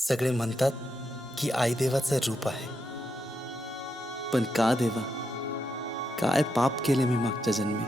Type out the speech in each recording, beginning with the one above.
सगळे म्हणतात की आई देवाचं रूप आहे. पण का देवा? काय पाप केले मी मागच्या जन्मी?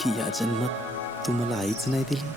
की या जन्मात तू मला आईच नाही दिली?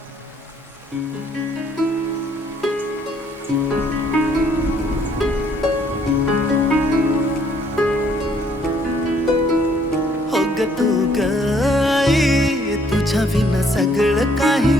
हो ग तू गाई तुझ्या विना सगळं काही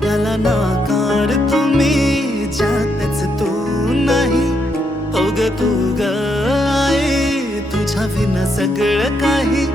त्याला नाकार ग तू आहे तुझ्या विन सगळं काही.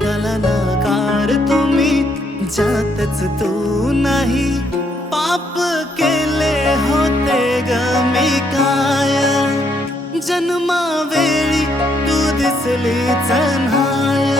त्याला नाकार तुम्ही जातच तू नाही. पाप केले होते ग मी काय. जन्मावेळी तू दिसली चन्हाय.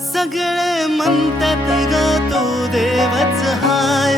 सगळे म्हणतात ग तू देवच हाय.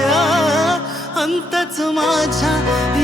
अंतच माझ्या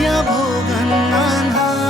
या भोगांना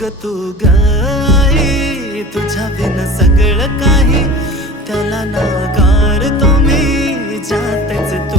ग तू गाई तुझ्या बिन सगळं काही. त्याला नाकार तो मी जातच तू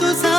tus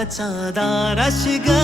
जगाच्या दाराशी ग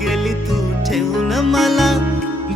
गेली तू ठेवून मला.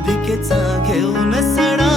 भिकेचा घेऊन सडा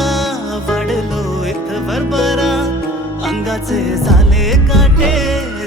वाढलो इथवर बरा. अंगाचे झाले काटे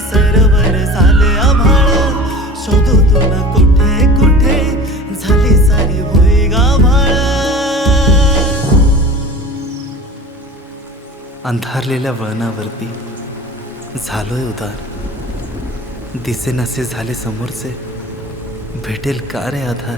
सरवर झाले आभाळ. शोधू तुला कुठे कुठे झाली सारी होई गाभाळ. अंधारलेल्या वळणावरती झालोय उदार. दिसे नसे झाले समोरचे. भेटेल का रे आधार?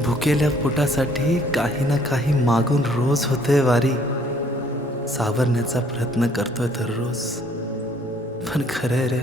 भुकेल्या पोटासाठी काही ना काही मागून रोज होते वारी. सावरण्याचा प्रयत्न करतोय दररोज. पण खरंय रे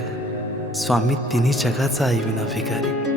स्वामी तिन्ही जगाचा आई विना भिकारी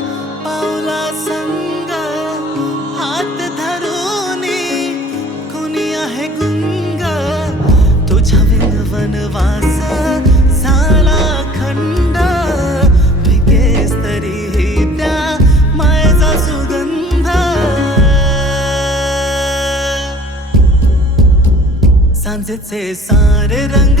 सांजेचे सारे रंग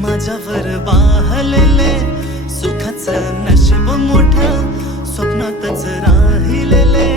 माझ्यावर वाहलेले. सुखाच नशीब मोठ स्वप्नातच राहिलेले.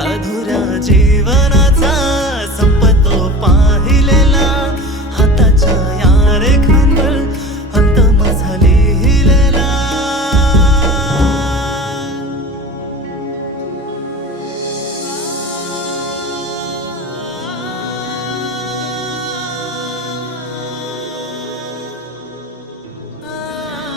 अधुरा जीवनाचा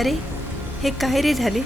अरे हे काय रे झाले?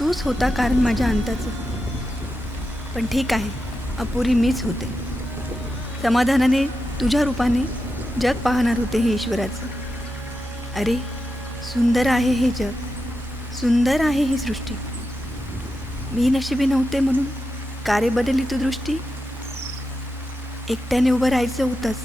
तूच होता कारण माझ्या अंताचं. पण ठीक आहे अपुरी मीच होते. समाधानाने तुझ्या रूपाने जग पाहणार होते हे ईश्वराचं. अरे सुंदर आहे हे जग. सुंदर आहे ही सृष्टी. मी नशिबी नव्हते म्हणून कारे बदलली तू दृष्टी? एकट्याने उभं राहायचं होतंच.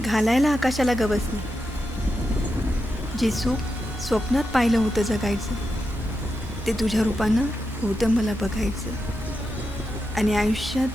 घालायला आकाशाला गवसणे. नाही जे स्वप्नात पाहिलं होतं जगायचं. ते तुझ्या रूपानं होतं मला बघायचं. आणि आयुष्यात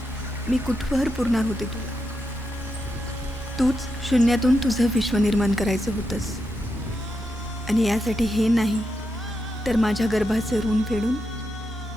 मी कुठवर पुरणार होते तुला? तूच शून्यातून तुझं विश्व निर्माण करायचं होतंस. आणि यासाठी हे नाही तर माझ्या गर्भाचं ऋण फेडून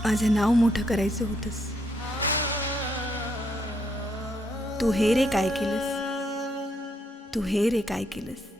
माझं नाव मोठं करायचं होतंस. तू हे रे काय केलंस? तू हे रे काय केलंस?